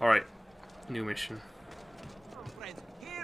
Alright, new mission.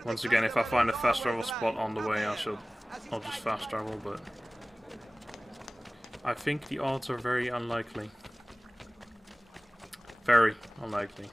Once again, if I find a fast travel spot on the way, I should, I'll just fast travel, but... I think the odds are very unlikely. Very unlikely.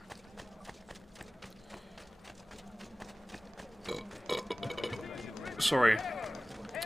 Sorry.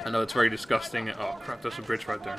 I know it's very disgusting. Oh crap, there's a bridge right there.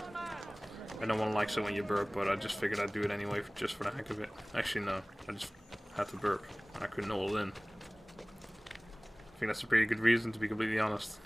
And no one likes it when you burp, but I just figured I'd do it anyway, just for the heck of it. Actually, no. I just had to burp. I couldn't hold it in. I think that's a pretty good reason, to be completely honest.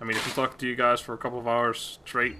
I mean, if I'm talking to you guys for a couple of hours straight,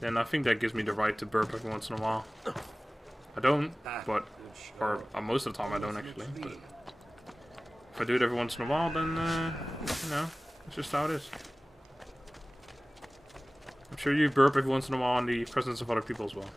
then I think that gives me the right to burp every once in a while. I don't, but... Or uh, most of the time I don't, actually. But if I do it every once in a while, then, uh, you know, it's just how it is. I'm sure you burp every once in a while in the presence of other people as well.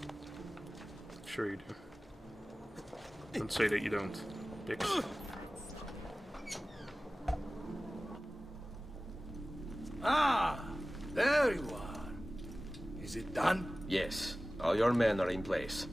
I'm sure you do. Don't say that you don't, dicks. Ah, there you are. Is it done? Yes, all your men are in place.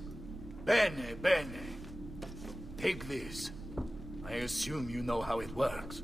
Bene, bene. Take this. I assume you know how it works.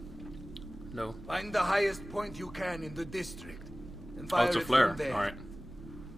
No. Find the highest point you can in the district. And Oh, fire it's a it flare. from there. Alright.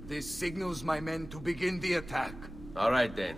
This signals my men to begin the attack. All right then.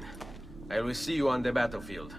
I will see you on the battlefield.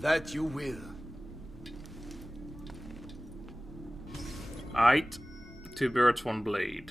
That you will. Aight. Two birds, one blade.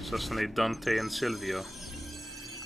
Assassinate Dante and Silvio.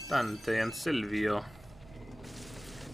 Dante and Silvio.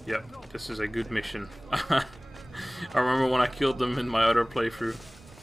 Yep, this is a good mission. I remember when I killed them in my other playthrough.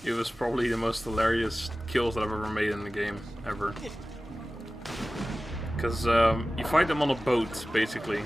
It was probably the most hilarious kills that I've ever made in the game, ever. Because um, you fight them on a boat, basically.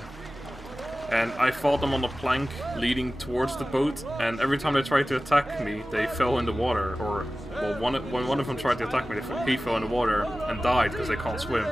And I fought them on a plank leading towards the boat, and every time they tried to attack me, they fell in the water. Or, well, one, when one of them tried to attack me, he fell in the water and died because they can't swim.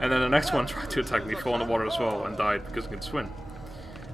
And then the next one tried to attack me, fell in the water as well, and died because he can swim.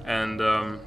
And, um,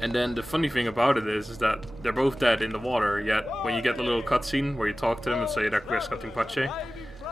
and then the funny thing about it is, is that they're both dead in the water, yet when you get the little cutscene where you talk to them and say Requiescat in Pace,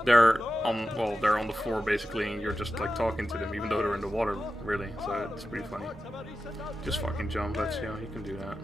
they're on well they're on the floor basically and you're just like talking to them even though they're in the water really. So it's pretty funny. Just fucking jump let's see how he can do that.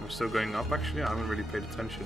I'm still going up actually? I haven't really paid attention.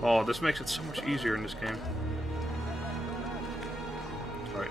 Oh this makes it so much easier in this game. Right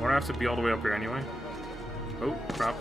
Would I have to be all the way up here anyway? Oh crap.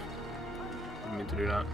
Didn't mean to do that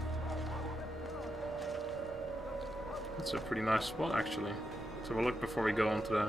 It's a pretty nice spot, actually. So we'll look before we go on to the...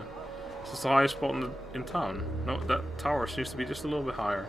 Is this the highest spot in, the, in town? No, that tower seems to be just a little bit higher.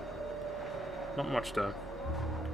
Not much, though.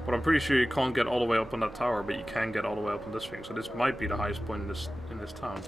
But I'm pretty sure you can't get all the way up on that tower, but you can get all the way up on this thing. So this might be the highest point in this in this town.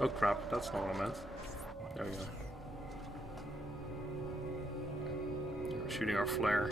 Oh crap, that's not what I meant. There we go. We're shooting our flare.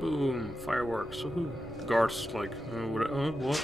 Boom! Fireworks. Woohoo! Guards like, uh, what?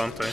There's Dante.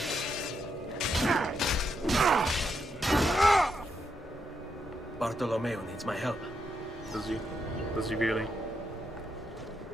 Bartolomeo needs my help. Does he? Does he really?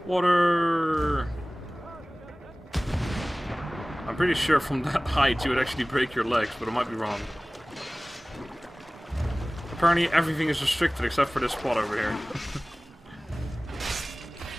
Water! I'm pretty sure from that height you would actually break your legs, but I might be wrong. Apparently everything is restricted except for this spot over here.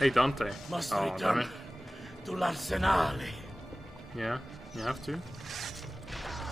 hey Dante. Must oh, damn return it. to L'Arsenale. Yeah, you have to.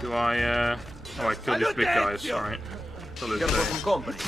Do I, uh... Oh, I killed these big guys, alright. So let's Careful say. from company.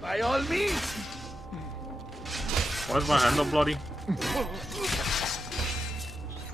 By all means. Why is my hand all bloody?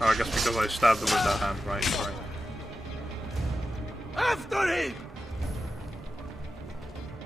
Oh, I guess because I stabbed him with that hand, right, sorry. After him!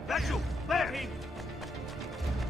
That's you! There he!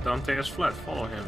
Dante has fled, follow him.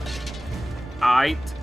Aight.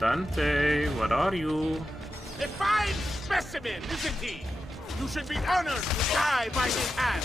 Dante, what are you? A fine specimen, isn't he? You should be honored to die by his hand.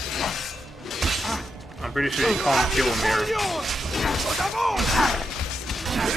I'm pretty sure you can't kill him here.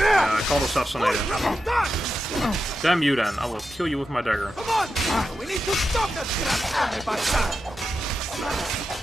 Uh, call him. Damn you then, I will kill you with my dagger. Come on! We need to stop that crap!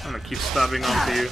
I'm gonna keep stabbing onto you.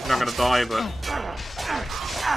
You're not gonna die, but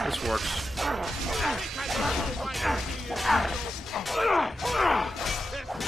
this works.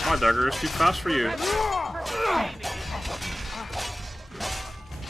My dagger is too fast for you.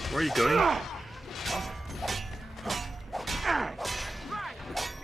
Where are you going?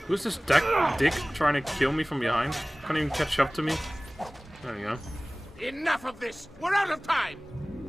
Who's this dick trying to kill me from behind? Can't even catch up to me. There you go. Enough of this! We're out of time!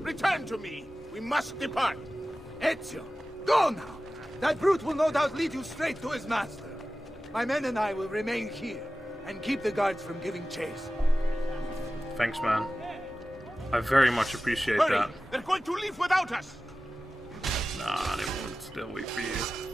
Return to me! We must depart! Ezio, go now! That brute will no doubt lead you straight to his master. My men and I will remain here and keep the guards from giving chase. Thanks, man. I very much appreciate Hurry! that. They're going to leave without us! Nah, they won't. They'll wait for you.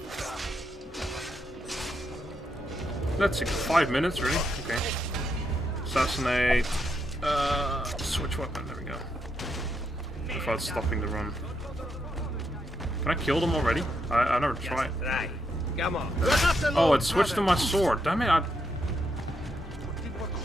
Let's see, five minutes, really? Okay. Assassinate. Uh, switch weapon. There we go. Without stopping the run. Can I kill them already? I, I never tried. Right. Come on. You're not alone, Oh, it switched to my sword. Damn it! I,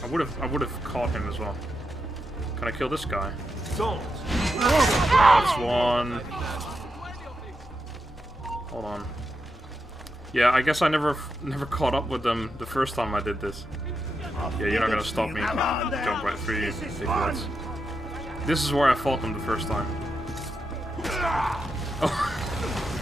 I would have. I would have caught him as well. Can I kill this guy? Don't. That's one. Hold on. Yeah, I guess I never never caught up with them the first time I did this. Yeah, you're not gonna stop me. Jump right through you, big. This is where I fought them the first time. Oh.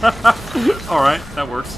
Alright, that works.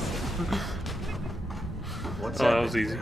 What's Oh, that happening was easy.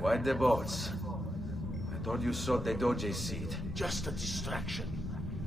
Why the boats? I thought you sought the Doge seat. Just a distraction.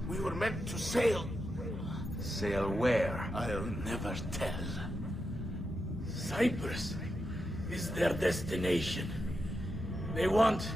We were meant to sail. Sail where? I'll never tell. Cyprus is their destination. They want.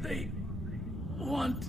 They want.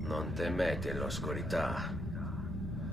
Non temete l'oscurità.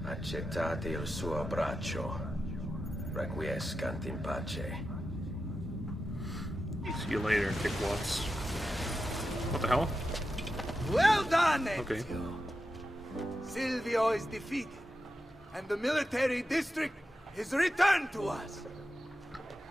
Accettate il suo abbraccio. Requiescant in pace. See you later, dickwats. What the hell? Well done, Ezio. Okay. Silvio is defeated, and the military district is returned to us.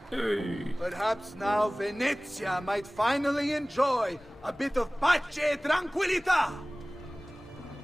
Hey. Perhaps now Venezia might finally enjoy a bit of pace e tranquillità.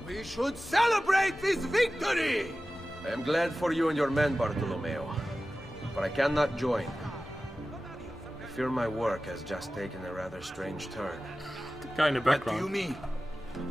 We should celebrate this victory! I am glad for you and your men, Bartolomeo. But I cannot join. I fear my work has just taken a rather strange turn. The guy in the What do background. you mean?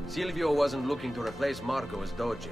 Silvio wasn't looking to replace Marco as Doge.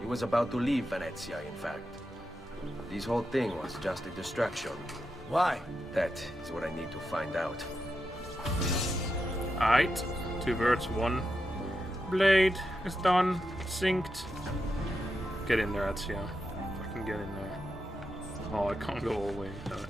He was about to leave Venezia, in fact. This whole thing was just a distraction. Why? That is what I need to find out. Alright. Two birds, one blade is done. Synced. Get in there, Ezio. Fucking get in there. Oh, I can't go all the way. Damn it.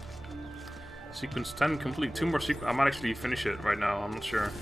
Sequence 10 complete. Two more sequence. I might actually finish it right now. I'm not sure.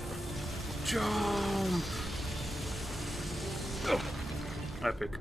Jump! Oh. Epic.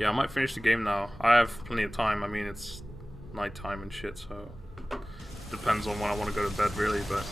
Yeah, I might finish the game now. I have plenty of time. I mean, it's nighttime and shit, so depends on when I want to go to bed, really. But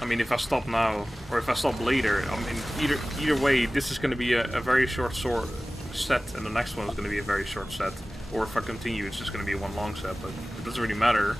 I mean, if I stop now or if I stop later, I mean, either either way, this is going to be a, a very short sort set, and the next one is going to be a very short set. Or if I continue, it's just going to be one long set. But it doesn't really matter.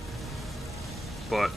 But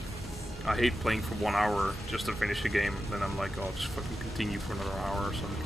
I hate playing for one hour just to finish a game. Then I'm like, oh, I'll just fucking continue for another hour or something.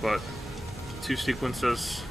But two sequences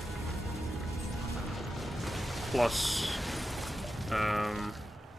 plus um,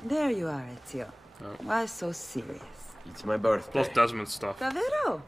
There you are, Ezio. Oh. Why so serious? It's my birthday. plus Desmond stuff. Davvero?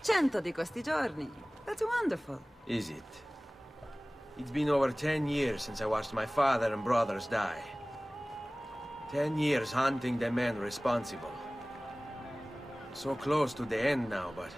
Cento di questi giorni. That's wonderful. Is it? It's been over ten years since I watched my father and brothers die. Ten years hunting the men responsible. So close to the end now, but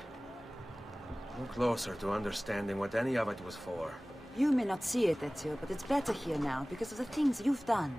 no closer to understanding what any of it was for. You may not see it, Ezio, but it's better here now because of the things you've done.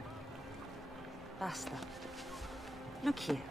Basta. Look here.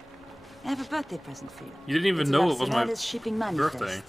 I have a birthday present for you. You didn't even It's know about it was my Sinada's shipping manifest. birthday.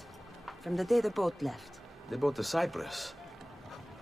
From the day the boat left. They both to Cyprus.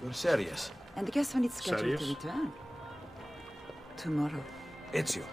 You're serious? And guess when it's scheduled Serious? to return? Tomorrow. Ezio,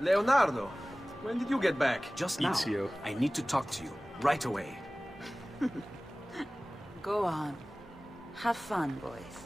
Leonardo, when did you get back? just now. Ezio. I need to talk to you right away. Go on. Have fun, boys.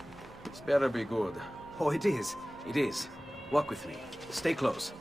This better be good. Oh, it is. It is. Walk with me. Stay close.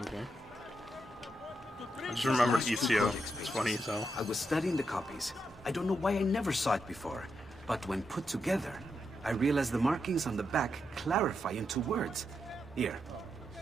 Okay. I just remembered Last two ECO. projects It's funny. I was studying the copies. I don't know why I never saw it before, but when put together, I realized the markings on the back clarify into words. Here,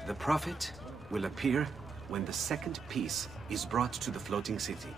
the Prophet will appear when the second piece is brought to the floating city.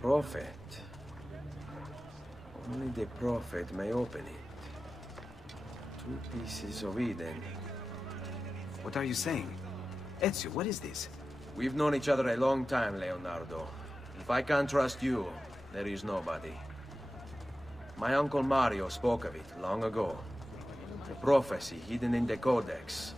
Prophet. Only the Prophet may open it. Two pieces of Eden. What are you saying? Ezio, what is this? We've known each other a long time, Leonardo. If I can't trust you, there is nobody. My uncle Mario spoke of it long ago. A prophecy hidden in the Codex.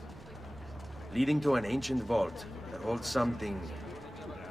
Leading to an ancient vault that holds something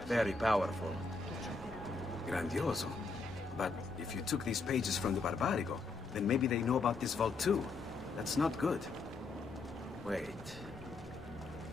very powerful. Grandioso. But if you took these pages from the Barbarigo, then maybe they know about this vault too. That's not good. Wait.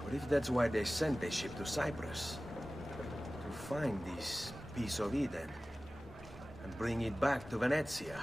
What if that's why they sent the ship to Cyprus? To find this piece of Eden and bring it back to Venezia.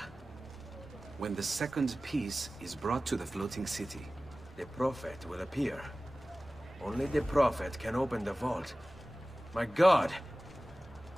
When the second piece is brought to the floating city, the Prophet will appear. Only the Prophet can open the vault. My God!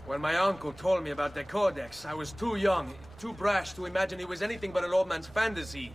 When my uncle told me about the Codex, I was too young, too brash to imagine it was anything but an old man's fantasy.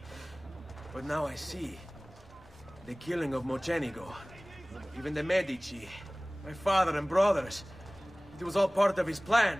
But now I see. The killing of Mocenigo, even the Medici, my father and brothers. It was all part of his plan.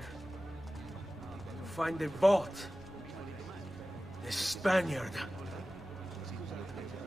To find the vault. The Spaniard.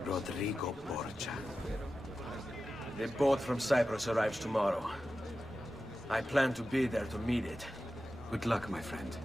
Rodrigo Borgia. The boat from Cyprus arrives tomorrow. I plan to be there to meet it. Good luck, my friend.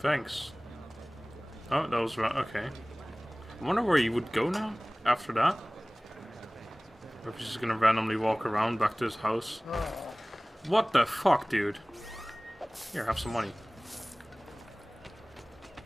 Thanks. Oh, that was right. Okay. I wonder where you would go now after that. He's just gonna randomly walk around back to his house. What the fuck, dude? Here, have some money.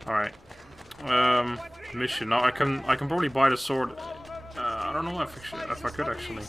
Alright. Um, mission. Now I can I can probably buy the sword. Uh, I don't know if actually, if I could actually.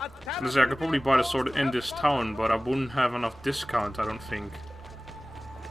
I say I could probably buy the sword in this town, but I wouldn't have enough discount. I don't think.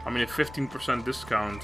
I mean, a 15% discount.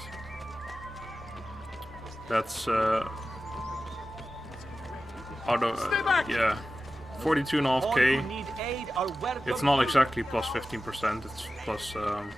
That's uh. Auto. Uh, yeah. 42.5k. It's not exactly plus 15%. It's plus um,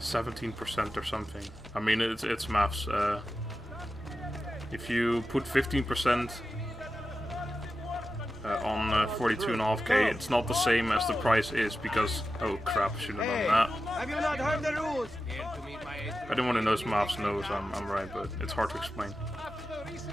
17% or something. I mean, it's it's maths. Uh, if you put 15% uh, on uh, 42.5k, it's not the same as the price is because oh crap, should have done that. Have you not heard the rules? Anyone who knows maths knows I'm I'm right, but it's hard to explain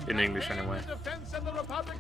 in English anyway.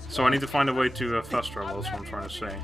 So I need to find a way to uh, fast travel. That's what I'm trying to say.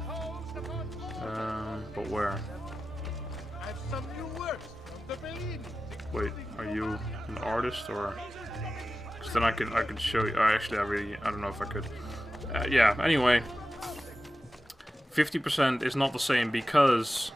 Um, but where? Wait, are you an artist or? Because then I can, I could show you. Uh, actually, I really I don't know if I could. Uh, yeah. Anyway, 50% is not the same because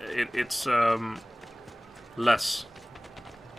it, it's um, less.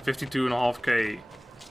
52.5k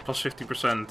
plus 50%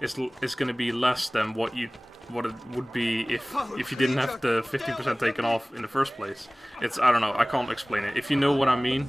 is is going to be less than what you what it would be if if you didn't have the 50% taken off in the first place. It's I don't know. I can't explain it. If you know what I mean,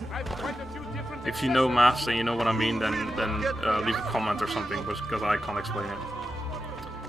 if you know maths and you know what I mean, then then uh, leave a comment or something, because I can't explain it.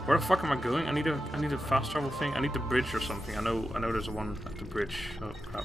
Where the fuck am I going? I need a I need a fast travel thing. I need the bridge or something. I know I know there's a one at the bridge. Oh crap.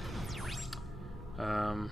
Um,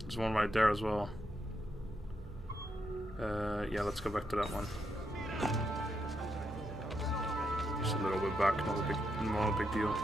there's one right there as well. Uh, yeah, let's go back to that one. Just a little bit back, not a big, not a big deal.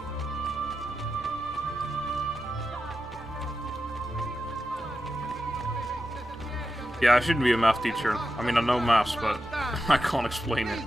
Yeah, I shouldn't be a math teacher. I mean, I know maths, but I can't explain it.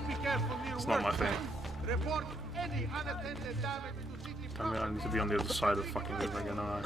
It's not my thing. To city I need to be on the other side of the fucking river again, I?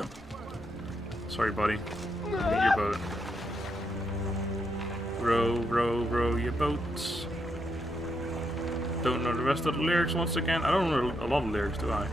Sorry, buddy. Meet your boat. Row, row, row your boat. Don't know the rest of the lyrics once again. I don't know a lot of lyrics, do I?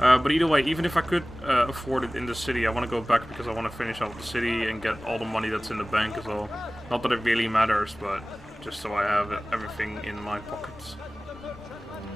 Uh, but either way, even if I could uh, afford it in the city, I want to go back because I want to finish off the city and get all the money that's in the bank as well. Not that it really matters, but just so I have everything in my pockets.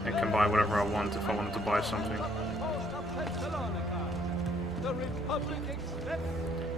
And can buy whatever I want if I wanted to buy something.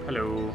Hello.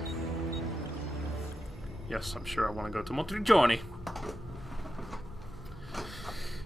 Yes, I'm sure I want to go to Monteriggioni.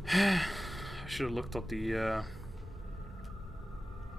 I should have looked at the uh,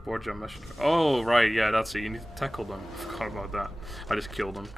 Borgia messenger. Oh, right, yeah, that's it. You need to tackle them. I forgot about that. I just killed them.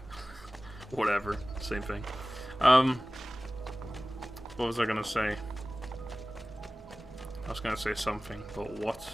Whatever. Same thing. Um, what was I gonna say? I was gonna say something, but what?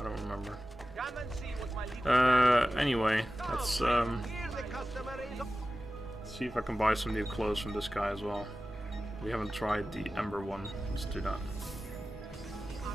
I don't remember. Uh, anyway, let's um, see if I can buy some new clothes from this guy as well. We haven't tried the Ember one. Let's do that.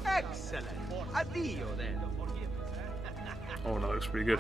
Excellent. Addio then. Oh, that looks pretty good.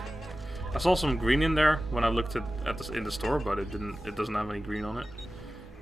I saw some green in there when I looked at, at this in the store, but it didn't. It doesn't have any green on it.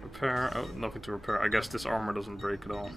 Repair. Oh, nothing to repair. I guess this armor doesn't break at all.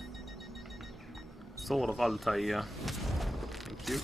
Still a lot of Altair. Thank you.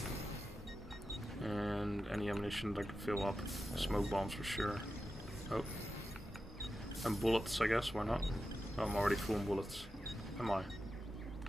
And any ammunition that I can fill up. Smoke bombs for sure. Oh. And bullets, I guess. Why not? I'm already full on bullets. Am I?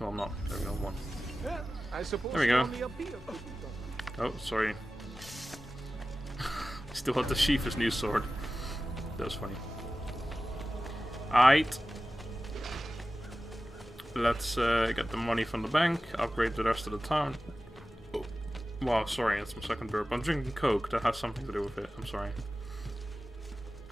No, I'm not. There we go. One. I suppose There we go. only a bit of- Oh, sorry. Still had to sheath his new sword. That was funny. Aight. Let's uh, get the money from the bank, upgrade the rest of the town. Oh. Wow, sorry, that's my second burp. I'm drinking Coke, that has something to do with it. I'm sorry.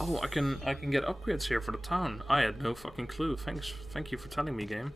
Oh, I can I can get upgrades here for the town. I had no fucking clue. Thanks, thank you for telling me, game.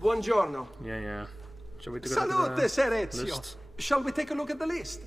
Buongiorno. Yeah, yeah. Shall we take a look Salute, at the Ser Ezio. list? Shall we take a look at the list?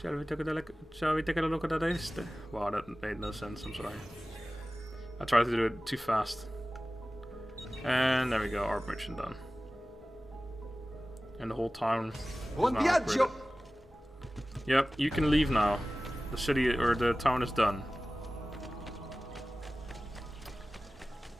Shall we take a look? Shall we take a look at that list? Wow, that made no sense. I'm sorry. I tried to do it too fast. And there we go. Art mission done. And the whole town. Buon viaggio. Yep, you can leave now. The city or the town is done.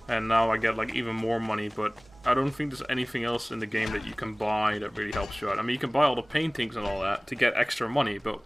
And now I get like even more money, but I don't think there's anything else in the game that you can buy that really helps you out. I mean, you can buy all the paintings and all that to get extra money, but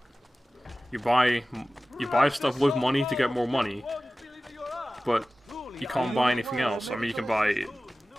you buy you buy stuff with money to get more money, but you can't buy anything else. I mean, you can buy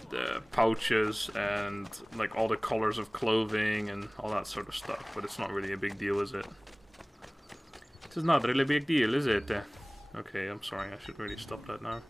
the pouches and like all the colors of clothing and all that sort of stuff, but it's not really a big deal, is it? It's not really a big deal, is it? Okay, I'm sorry. I should really stop that now.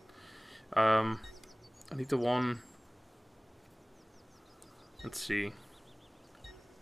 Um, I need the one. Let's see.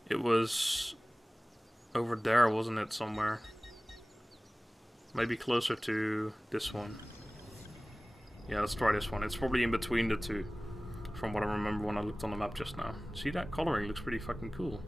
It was over there, wasn't it? Somewhere. Maybe closer to this one. Yeah, let's try this one. It's probably in between the two. From what I remember when I looked on the map just now. See that coloring looks pretty fucking cool.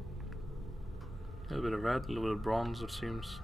A little bit of red, a little bit of bronze it seems.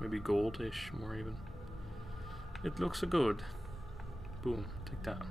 Maybe goldish more even. It looks good. Boom, take that.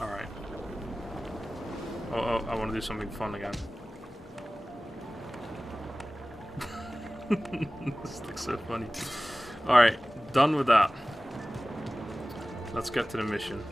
Alright. Oh, oh, I want to do something fun again. this looks so funny. Alright, done with that. Let's get to the mission.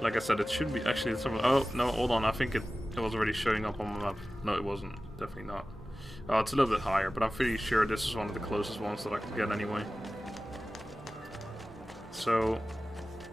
Like I said, it should be actually. Oh no, hold on. I think it it was already showing up on the map. No, it wasn't. Definitely not. Oh, it's a little bit higher, but I'm pretty sure this is one of the closest ones that I could get anyway. So,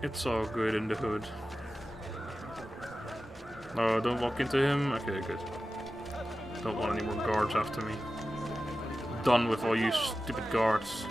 it's all good in the hood. No, don't walk into him. Okay, good. Don't want any more guards after me. Done with all you stupid guards.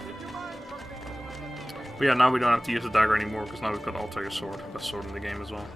But yeah, now we don't have to use the dagger anymore because now we've got Altair sword. Best sword in the game as well.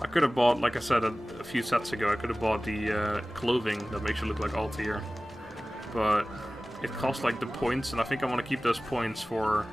I could have bought, like I said a, a few sets ago, I could have bought the uh, clothing that makes you look like Altair. But it costs like the points, and I think I want to keep those points for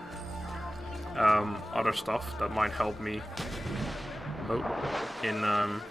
um, other stuff that might help me. In um,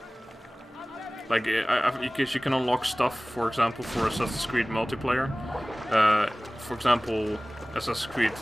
like I, because you can unlock stuff, for example, for Assassin's Creed multiplayer. Uh, for example, Assassin's Creed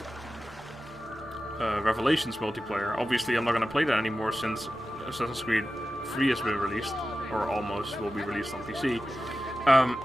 uh, Revelations multiplayer. Obviously, I'm not to play that anymore since Assassin's Creed 3 has been released, or almost will be released on PC. Um,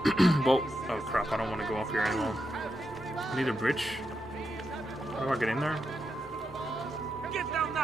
well, oh crap, I don't want to go up here anymore. I need a bridge. How do I get in there?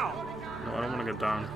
Down. No, I don't want to get down.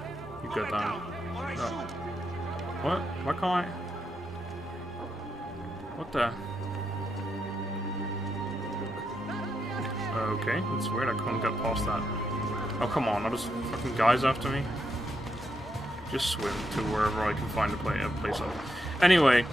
You get down. No. What? Why can't I? What the? Okay, that's weird. I couldn't get past that. Oh, come on. Are those fucking guys after me? Just swim to wherever I can find a, play, a place up. Anyway,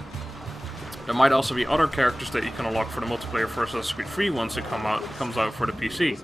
there might also be other characters that you can unlock for the multiplayer for Assassin's Creed 3 once it come out comes out for the PC.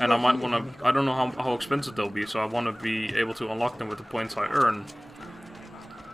And I might want to... I don't know how, how expensive they'll be, so I want to be able to unlock them with the points I earn.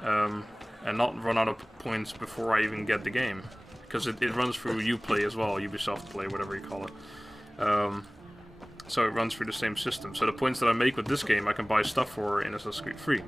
Um, and not run out of points before I even get the game. Because it, it runs through Uplay as well, Ubisoft Play, whatever you call it. Um, so it runs through the same system. So the points that I make with this game, I can buy stuff for in Assassin's Creed 3.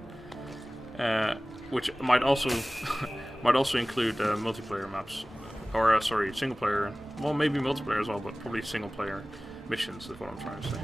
Uh, which might also might also include uh, multiplayer maps, or uh, sorry, single player. Well, maybe multiplayer as well, but probably single player missions is what I'm trying to say.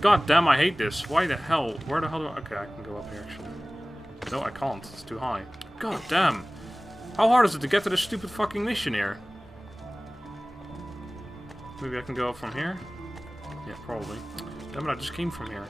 God damn, I hate this. Why the hell? Where the hell do I... Okay, I can go up here, actually. No, I can't. It's too high. God damn. How hard is it to get to this stupid fucking mission here? Maybe I can go up from here? Yeah, probably. Damn it, I just came from here.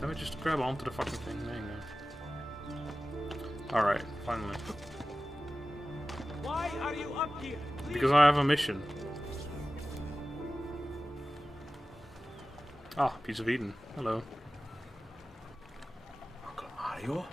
Let me just grab onto the fucking thing. There you go. Alright, finally. Why are you up here? Because I have a mission. Ah, piece of Eden. Hello. Uncle Mario?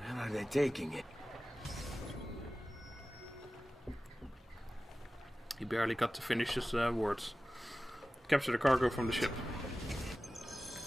Where are they taking it? He barely got to finish his uh, words. Capture the cargo from the ship.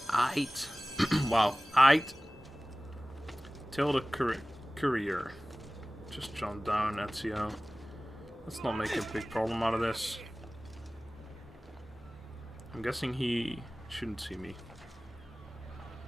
Aight. wow. Aight. Tell the cour courier. Just jump down, Ezio. Let's not make a big problem out of this. I'm guessing he shouldn't see me.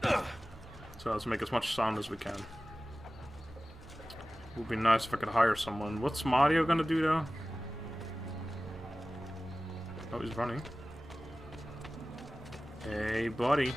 So let's make as much sound as we can. Would be nice if I could hire someone. What's Mario gonna do though? Oh, he's running. Hey, buddy.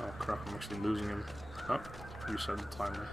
Oh crap, I'm actually losing him. Oh, reset the timer.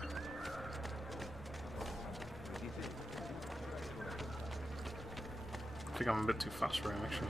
I think I'm a bit too fast for him, actually.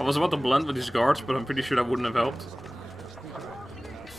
I was about to blend with these guards, but I'm pretty sure that wouldn't have helped.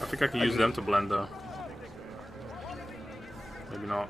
I think I can use them to blend, though. Maybe not.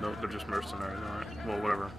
No, they're just mercenaries, alright. Well, whatever.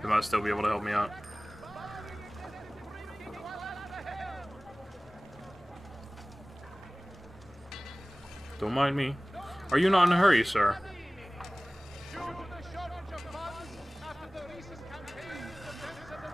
They might still be able to help me out. Don't mind me. Are you not in a hurry, sir?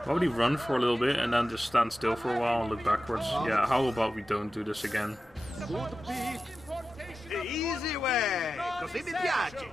Why would he run for a little bit and then just stand still for a while and look backwards? Yeah, how about we don't do this again? The easy way. Così mi piace.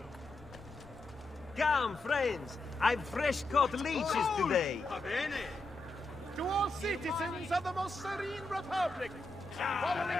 Come, friends. I've fresh caught leeches today. To all citizens of the most serene republic. Following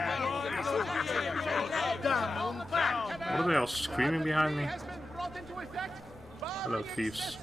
Down back. What are they all screaming behind me? Has been brought into effect. Hello, thieves.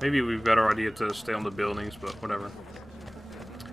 Maybe a better idea to stay on the buildings, but whatever.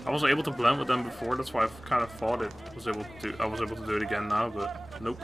I was able to blend with them before, that's why I kind of thought it was able to I was able to do it again now, but nope.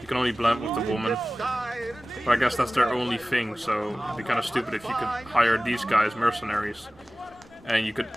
You can only blend with the woman. But I guess that's their only thing, so it'd be kind of stupid if you could hire these guys, mercenaries, and you could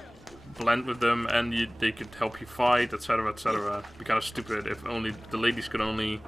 blend with them and you, they could help you fight, etc, etc. It'd be kind of stupid if only the ladies could only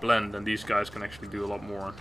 blend and these guys can actually do a lot more.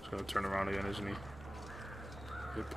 He's gonna turn around again, isn't he? Yep.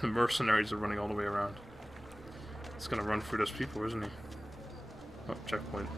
The mercenaries are running all the way around. He's gonna run through those people, isn't he? Oh, checkpoint.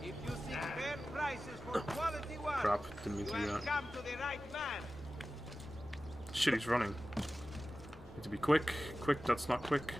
If you seek fair prices for quality work, Crap, didn't mean to do that. come to the right man. Shit, he's running. Need to be quick. Quick, that's not quick.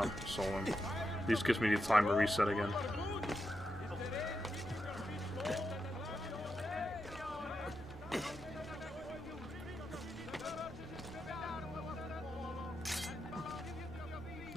Oh, him. This gives me the time to reset again.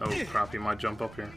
Oh crap, he might jump up here.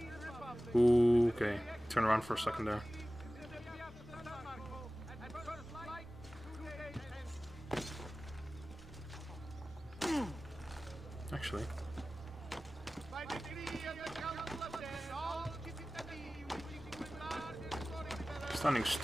Ooh, okay. Turn around for a second there.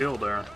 Still there.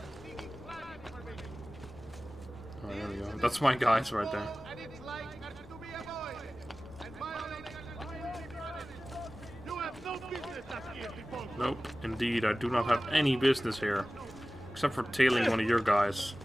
Oh, there we go. That's my guys right there. and its like are to be avoided. And violating You have no business up here, people. Nope, indeed, I do not have any business here. Except for tailing one of your guys.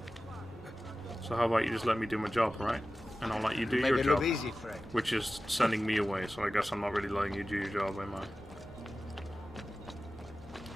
So how about you just let me do my job, right? and I'll let you do Make your job. easy, Which is sending me away, so I guess I'm not really letting you do your job, am I?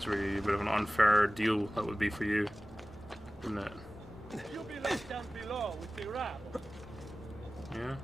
It's really a bit of an unfair deal that would be for you, wouldn't it? You'll be left down below with the rap. Yeah?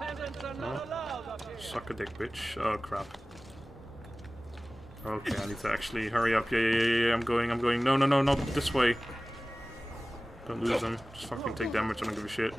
Peasants are No. not allowed up here. Suck a dick, bitch. Oh, crap. Okay, I need to actually hurry up. Yeah, yeah, yeah, yeah, I'm going, I'm going. No, no, no, not this way. Don't lose them. Just fucking take damage, I don't give a shit.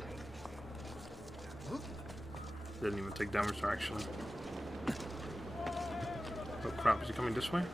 Didn't even take damage, actually. Oh crap, is he coming this way?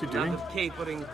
What's he doing? Not capering.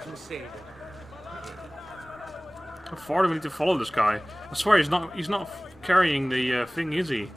How far do we need to follow this guy? I swear he's not he's not carrying the uh, thing, is he?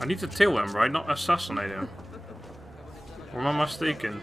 I need to tail him, right? Not assassinate him. Or am I mistaken?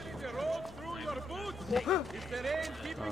Oh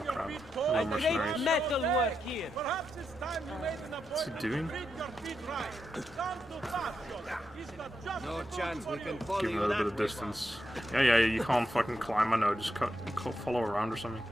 crap. No I hate mercenaries. metal work here. Perhaps it's time you made an What's he appointment doing? to read your feet right. Come to Bastion. He's got just No chance we can follow Give him you a little bit of distance. Yeah, yeah, you can't fucking climb, I know. Just cut, cut, follow around or something.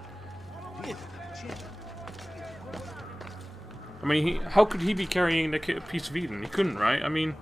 I mean, he, how could he be carrying a piece of Eden? He couldn't, right? I mean,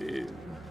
eh,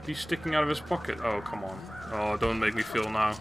he's sticking out of his pocket. Oh, come on. Oh, don't make me feel now.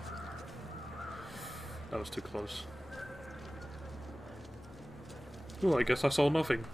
That was too close. Well, I guess I saw nothing.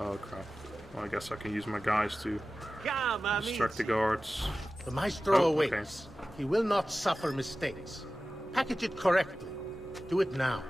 Oh crap. Well, I guess I can use my guys to Come, distract the guards. The maestro Oh, okay. awaits. He will not suffer mistakes. Package it correctly. Do it now.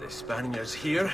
The Spaniards here?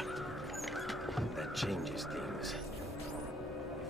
That changes things.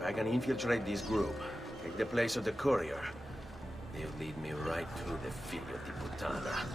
If I can infiltrate this group, take the place of the courier, they'll lead me right to the Figlio di Puttana.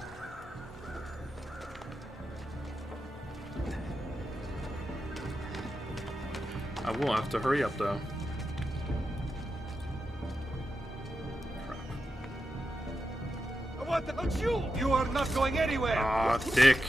I will have to hurry up though. What about you? You are not going anywhere. Ah, dick.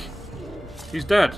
He's dead.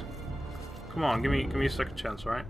Come on, give me give me a second chance, all right?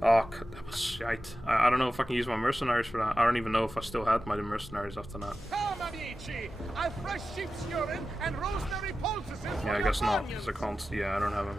Oh, c- that was shite. I, I don't know if I can use my mercenaries for that. I don't even know if I still had my mercenaries after that. Come, amici. I've fresh sheep's urine and rosemary poultices Yeah, I guess not, bunions. because I can't. Yeah, I don't have them.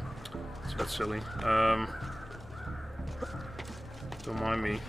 It's a bit silly. Um, don't mind me.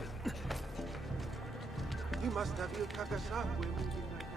You must have your Kagasawa moving like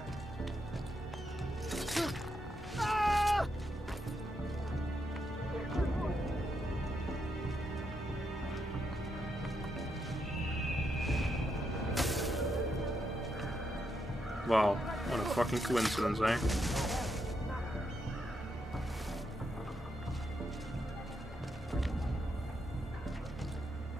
Wow, what a fucking coincidence, eh?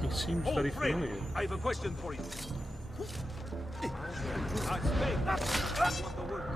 He seems very familiar. I have a question for you.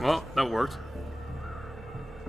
Well, that worked.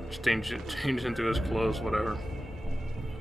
Just change, change into his clothes, whatever.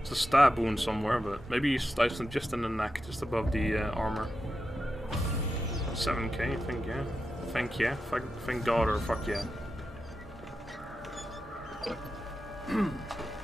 It's a stab wound somewhere, but maybe he sliced him just in the neck, just above the uh, armor. 7k, I think, yeah. Thank yeah. Thank, thank God or fuck yeah.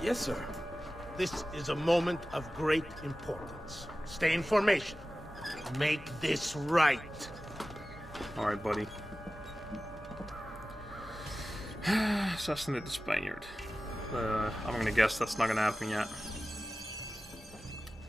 Yes, sir. This is a moment of great importance. Stay in formation. Make this right. Alright, buddy. Assassinate the Spaniard. Uh, I'm gonna guess that's not gonna happen yet.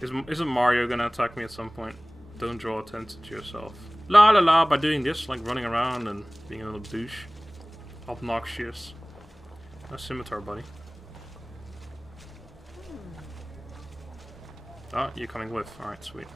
Is, isn't Mario gonna attack me at some point? Don't draw attention to yourself. La la la, by doing this, like running around and being a little douche. Obnoxious. A scimitar, buddy. Ah, you're coming with. Alright, sweet.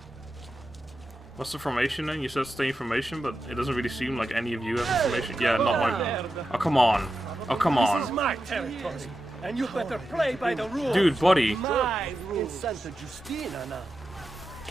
What's the formation then? You said stay in formation, but it doesn't really seem like any of you have information. Yeah, not my... Oh, come on. Oh, come on. This is my territory, and you better play by the rules. Dude, buddy. My rules. Santa Justina now.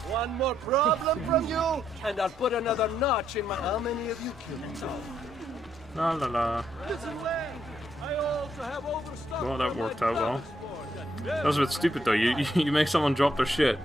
One more problem from you, and I'll put another notch in my. How many of you killed? La la la. Listen, Lang. I also have overstuffed Well, that worked out well. That was a bit stupid though. You, you make someone drop their shit.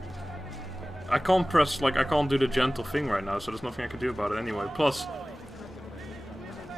I can't press, like, I can't do the gentle thing right now, so there's nothing I can do about it anyway. Plus,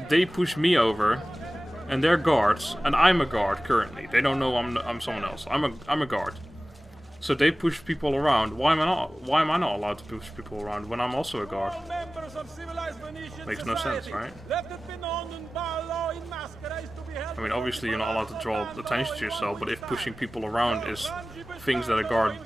they push me over, and they're guards, and I'm a guard currently. They don't know I'm, I'm someone else. I'm a, I'm a guard. So they push people around. Why am I not? Why am I not allowed to push people around when I'm also a guard? All member members of civilized Venetian Makes no sense, right? Let it be known in bar law in masquerades to be held I mean, obviously you're not allowed to draw attention to yourself, but if pushing people around is things that a guard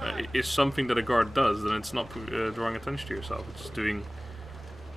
uh, is something that a guard does, then it's not uh, drawing attention to yourself. It's doing,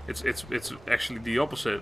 it's it's it's actually the opposite,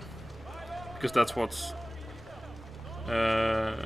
because that's what's, uh,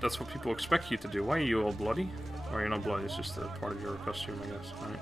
that's what people expect you to do. Why are you all bloody? Or you're not bloody? It's just a part of your costume, I guess. Right?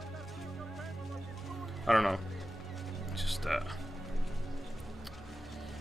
I don't know. Just uh,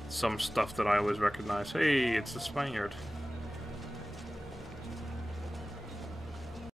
some stuff that I always recognize. Hey, it's the Spaniard.